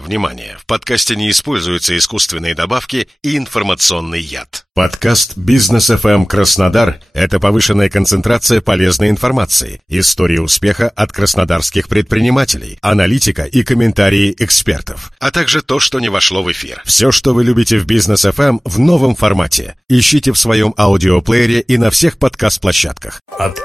Внимание! В подкасте не используются искусственные добавки и информационный яд. Подкаст «Бизнес FM Краснодар» — это повышенная концентрация полезной информации, истории успеха от краснодарских предпринимателей, аналитика и комментарии экспертов, а также то, что не вошло в эфир. Все, что вы любите в «Бизнес FM в новом формате. Ищите в своем аудиоплеере и на всех подкаст-площадках. От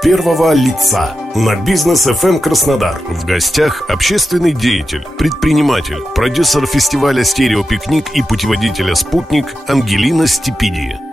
первого лица на «Бизнес FM Краснодар». В гостях общественный деятель, предприниматель, продюсер фестиваля «Стереопикник» и путеводителя «Спутник» Ангелина Степидия.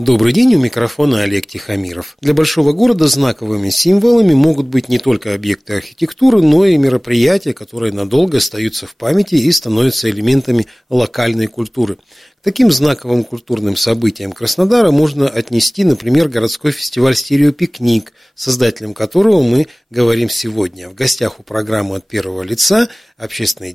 Добрый день, у микрофона Олег Тихомиров. Для большого города знаковыми символами могут быть не только объекты архитектуры, но и мероприятия, которые надолго остаются в памяти и становятся элементами локальной культуры. К таким знаковым культурным событиям Краснодара можно отнести, например, городской фестиваль «Стереопикник», создателем которого мы говорим сегодня. В гостях у программы «От первого лица» общественный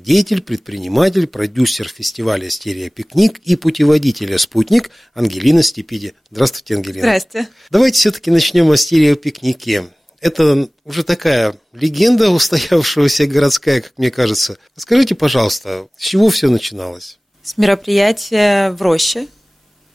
деятель, предприниматель, продюсер фестиваля «Стереопикник» и путеводителя «Спутник» Ангелина Степиди. Здравствуйте, Ангелина. Здрасте. Давайте все-таки начнем о стереопикнике. Это уже такая легенда устоявшегося городская, как мне кажется. Скажите, пожалуйста, с чего все начиналось? С мероприятия в Роще.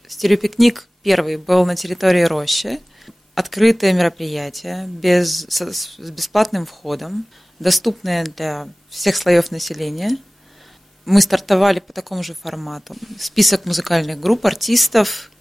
Стереопикник первый был на территории Рощи. Открытое мероприятие без, с бесплатным входом, доступное для всех слоев населения. Мы стартовали по такому же формату. Список музыкальных групп, артистов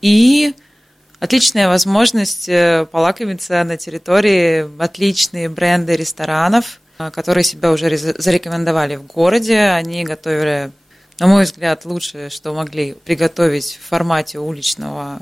и отличная возможность э, полакомиться на территории отличные бренды ресторанов, э, которые себя уже зарекомендовали в городе. Они готовили на мой взгляд, лучшее, что могли приготовить в формате уличного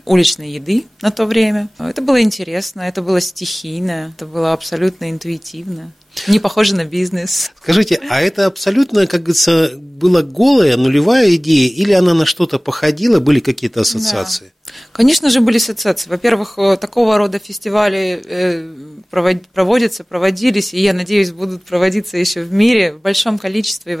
уличной еды на то время. Это было интересно, это было стихийно, это было абсолютно интуитивно. Не похоже на бизнес. Скажите, а это абсолютно, как говорится, была голая, нулевая идея, или она на что-то походила, были какие-то ассоциации? Да. Конечно же, были ассоциации. Во-первых, э, такого рода фестивали э, проводятся, проводились, и, я надеюсь, будут проводиться еще в мире в большом количестве, и в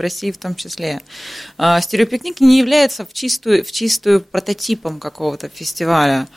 России в том числе. А, стереопикник не является в чистую, в чистую прототипом какого-то фестиваля.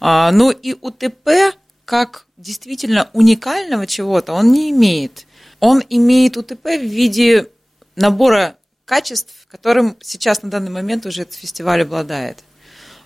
А, но и УТП как действительно уникального чего-то он не имеет. Он имеет УТП в виде набора качеств, которым сейчас на данный момент уже этот фестиваль обладает.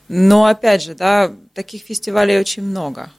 Но опять же, да, таких фестивалей очень много.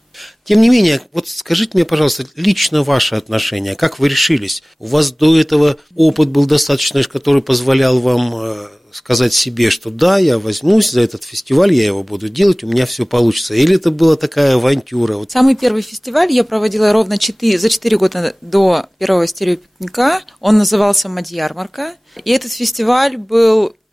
Тем не менее, вот скажите мне, пожалуйста, лично ваше отношение, как вы решились? У вас до этого опыт был достаточно, который позволял вам э, сказать себе, что да, я возьмусь за этот фестиваль, я его буду делать, у меня все получится. Или это была такая авантюра? Самый первый фестиваль я проводила ровно 4, за 4 года до первого стереопикника. Он назывался «Мадьярмарка». И этот фестиваль был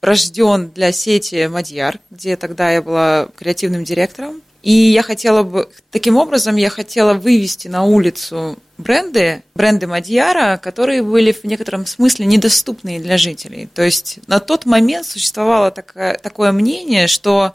рожден для сети Мадьяр, где тогда я была креативным директором. И я хотела бы, таким образом, я хотела вывести на улицу бренды, бренды Мадьяра, которые были в некотором смысле недоступны для жителей. То есть на тот момент существовало такое, такое мнение, что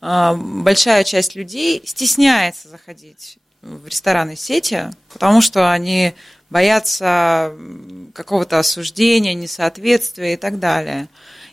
э, большая часть людей стесняется заходить в рестораны сети, потому что они боятся какого-то осуждения, несоответствия и так далее.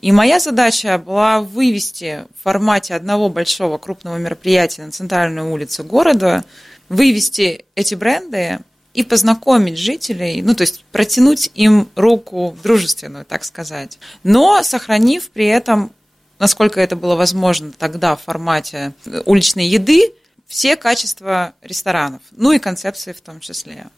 И моя задача была вывести в формате одного большого крупного мероприятия на центральную улицу города, вывести эти бренды и познакомить жителей, ну, то есть протянуть им руку дружественную, так сказать, но сохранив при этом, насколько это было возможно тогда в формате уличной еды, все качества ресторанов, ну и концепции в том числе.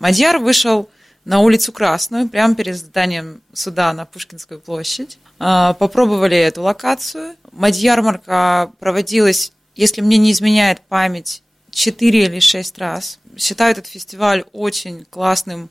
Мадьяр вышел на улицу Красную, прямо перед зданием суда на Пушкинскую площадь. А, попробовали эту локацию. Мадьярмарка проводилась, если мне не изменяет память, 4 или 6 раз. Считаю этот фестиваль очень классным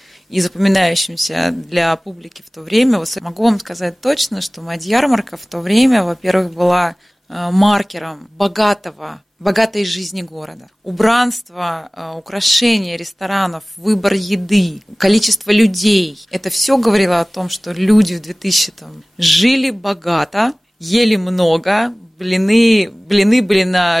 и запоминающимся для публики в то время. Вот могу вам сказать точно, что Мадьярмарка в то время, во-первых, была а, маркером богатого богатой жизни города. Убранство, э, украшения ресторанов, выбор еды, количество людей. Это все говорило о том, что люди в 2000 там жили богато, ели много, блины, блины были на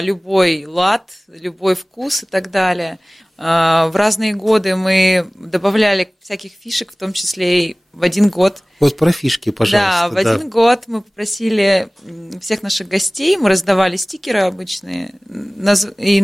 любой лад, любой вкус и так далее. А, в разные годы мы добавляли всяких фишек, в том числе и в один год. Вот про фишки, пожалуйста. Да, в один год мы попросили всех наших гостей, мы раздавали стикеры обычные, и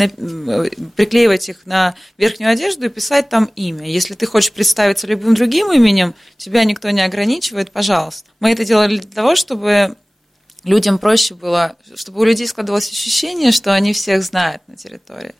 приклеивать их на верхнюю одежду и писать там имя. Если ты хочешь представиться любым другим именем, тебя никто не ограничивает, пожалуйста. Мы это делали для того, чтобы людям проще было, чтобы у людей складывалось ощущение, что они всех знают на территории.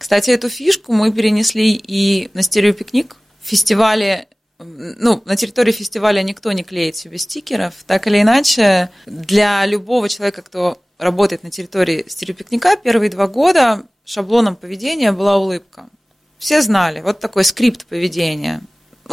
Кстати, эту фишку мы перенесли и на стереопикник. В фестивале ну, на территории фестиваля никто не клеит себе стикеров. Так или иначе, для любого человека, кто работает на территории стереопикника, первые два года шаблоном поведения была улыбка. Все знали, вот такой скрипт поведения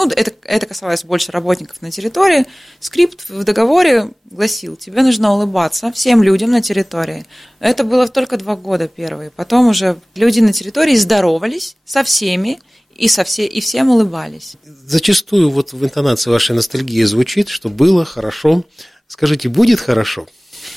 ну, это, это касалось больше работников на территории, скрипт в договоре гласил, тебе нужно улыбаться всем людям на территории. Это было только два года первые. Потом уже люди на территории здоровались со всеми, и, со все, и всем улыбались. Зачастую вот в интонации вашей ностальгии звучит, что было хорошо. Скажите, будет хорошо?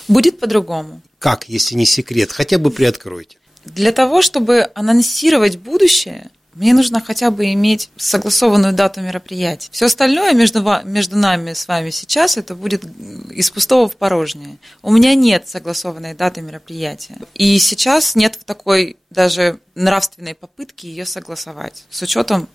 Будет по-другому. Как, если не секрет? Хотя бы приоткройте. Для того, чтобы анонсировать будущее, мне нужно хотя бы иметь согласованную дату мероприятия. Все остальное между, между нами с вами сейчас это будет из пустого в порожнее. У меня нет согласованной даты мероприятия. И сейчас нет такой даже нравственной попытки ее согласовать с учетом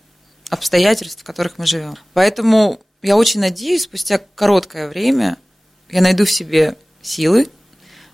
обстоятельств, в которых мы живем. Поэтому я очень надеюсь, спустя короткое время я найду в себе силы,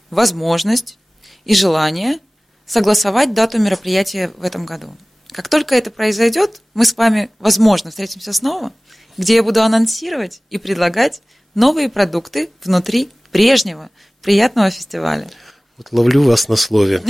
возможность и желание согласовать дату мероприятия в этом году. Как только это произойдет, мы с вами, возможно, встретимся снова, где я буду анонсировать и предлагать новые продукты внутри прежнего приятного фестиваля. Вот ловлю вас на слове.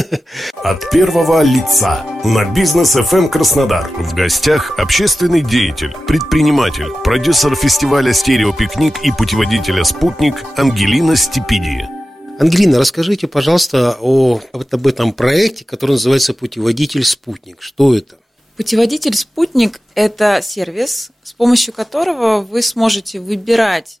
От первого лица на бизнес FM Краснодар. В гостях общественный деятель, предприниматель, продюсер фестиваля «Стереопикник» и путеводителя «Спутник» Ангелина Степидия. Ангелина, расскажите, пожалуйста, о, об этом проекте, который называется «Путеводитель спутник». Что это? Путеводитель спутник – это сервис, с помощью которого вы сможете выбирать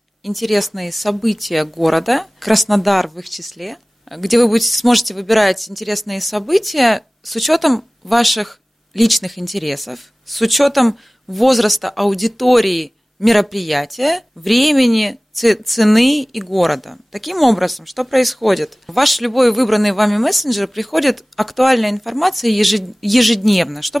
интересные события города, Краснодар в их числе, где вы будете, сможете выбирать интересные события с учетом ваших личных интересов, с учетом возраста аудитории мероприятия, времени, цены и города. Таким образом, что происходит? В ваш любой выбранный вами мессенджер приходит актуальная информация ежедневно, что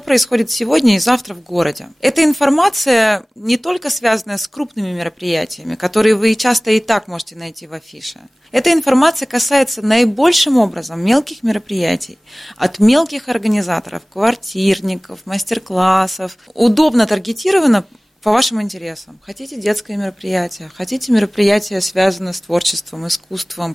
происходит сегодня и завтра в городе. Эта информация не только связана с крупными мероприятиями, которые вы часто и так можете найти в афише. Эта информация касается наибольшим образом мелких мероприятий, от мелких организаторов, квартирников, мастер-классов. Удобно таргетировано по вашим интересам. Хотите детское мероприятие, хотите мероприятие, связанное с творчеством, искусством,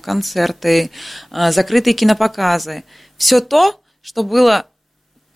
концерты, э, закрытые кинопоказы. Все то, что было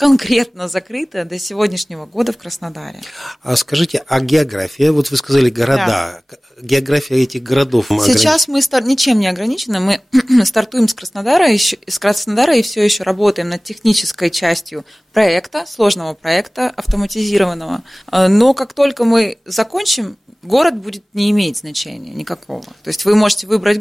конкретно закрыто до сегодняшнего года в Краснодаре. А скажите, а география? Вот вы сказали города. Да. География этих городов. Сейчас мы стар... ничем не ограничены. Мы стартуем с Краснодара, еще... с Краснодара и все еще работаем над технической частью проекта, сложного проекта, автоматизированного. А, но как только мы закончим, город будет не иметь значения никакого. То есть вы можете выбрать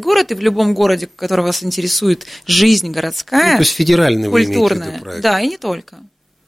город, и в любом городе, который вас интересует жизнь городская, ну, то есть федеральный культурная, да, и не только.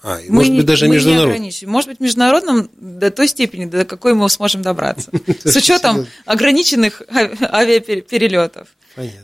А, мы может быть, даже международным. Может быть, международным до той степени, до какой мы сможем добраться. С учетом ограниченных авиаперелетов.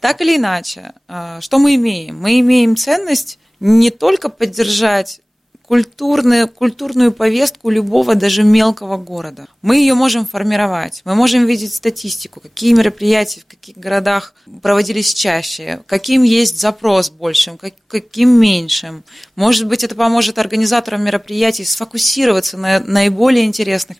Так или иначе, а, что мы имеем? Мы имеем ценность не только поддержать культурную, культурную повестку любого, даже мелкого города. Мы ее можем формировать, мы можем видеть статистику, какие мероприятия в каких городах проводились чаще, каким есть запрос большим, каким меньшим. Может быть, это поможет организаторам мероприятий сфокусироваться на наиболее интересных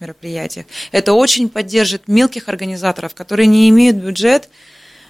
мероприятиях. Это очень поддержит мелких организаторов, которые не имеют бюджет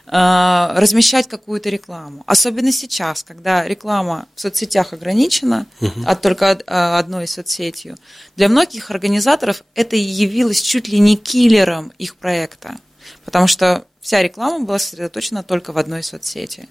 размещать какую-то рекламу. Особенно сейчас, когда реклама в соцсетях ограничена, угу. от только э, одной соцсетью. Для многих организаторов это явилось чуть ли не киллером их проекта, потому что вся реклама была сосредоточена только в одной соцсети.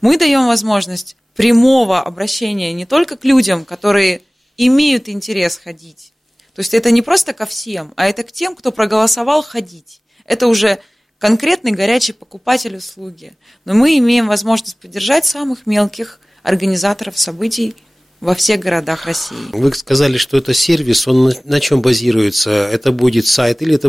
Мы даем возможность прямого обращения не только к людям, которые имеют интерес ходить. То есть это не просто ко всем, а это к тем, кто проголосовал ходить. Это уже конкретный горячий покупатель услуги. Но мы имеем возможность поддержать самых мелких организаторов событий во всех городах России. Вы сказали, что это сервис, он на, на чем базируется? Это будет сайт или это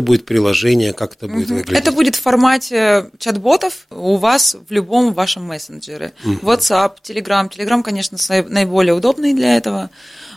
будет приложение? Как это будет угу. выглядеть? Это будет в формате чат-ботов у вас в любом вашем мессенджере. Угу. WhatsApp, Telegram. Telegram, конечно, наиболее удобный для этого.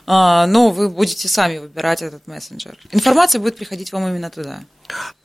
А, но вы будете сами выбирать этот мессенджер. Информация будет приходить вам именно туда.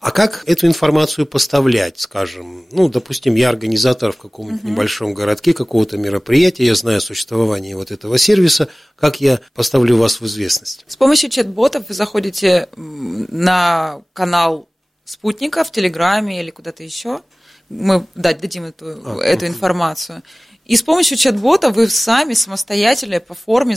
А как эту информацию поставлять, скажем? Ну, допустим, я организатор в каком-нибудь угу. небольшом городке какого-то мероприятия, я знаю о существовании вот этого сервиса, как я поставлю вас в известность? С помощью чат-ботов вы заходите на канал спутника в Телеграме или куда-то еще. Мы дадим эту, а, эту угу. информацию. И с помощью чат-бота вы сами самостоятельно по форме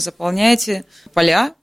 заполняете поля,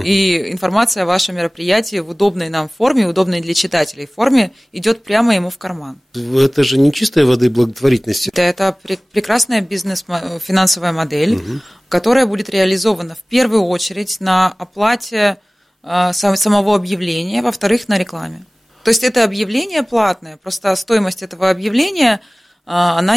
и информация о вашем мероприятии в удобной нам форме, удобной для читателей форме идет прямо ему в карман. Это же не чистая воды благотворительности. Это, это прекрасная бизнес-финансовая модель, угу. которая будет реализована в первую очередь на оплате э, самого объявления, во-вторых, на рекламе. То есть это объявление платное, просто стоимость этого объявления, э, она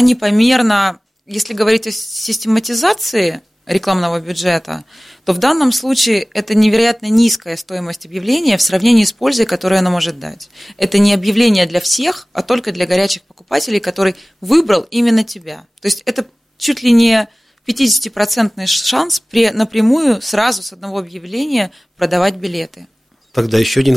непомерна если говорить о систематизации рекламного бюджета, то в данном случае это невероятно низкая стоимость объявления в сравнении с пользой, которую оно может дать. Это не объявление для всех, а только для горячих покупателей, который выбрал именно тебя. То есть это чуть ли не 50% шанс при, напрямую сразу с одного объявления продавать билеты. Тогда еще один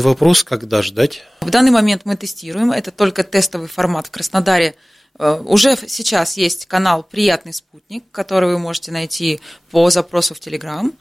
вопрос, когда ждать? В данный момент мы тестируем, это только тестовый формат в Краснодаре уже сейчас есть канал «Приятный спутник», который вы можете найти по запросу в Телеграм,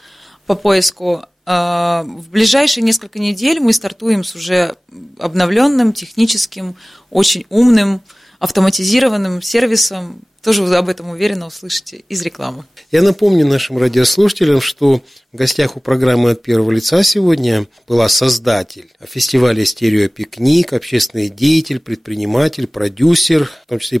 по поиску. Э, в ближайшие несколько недель мы стартуем с уже обновленным, техническим, очень умным, автоматизированным сервисом тоже об этом уверенно услышите из рекламы. Я напомню нашим радиослушателям, что в гостях у программы «От первого лица» сегодня была создатель фестиваля «Стереопикник», общественный деятель, предприниматель, продюсер, в том числе и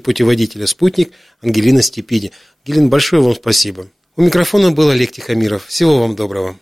путеводителя «Спутник» Ангелина Степиди. Ангелина, большое вам спасибо. У микрофона был Олег Тихомиров. Всего вам доброго.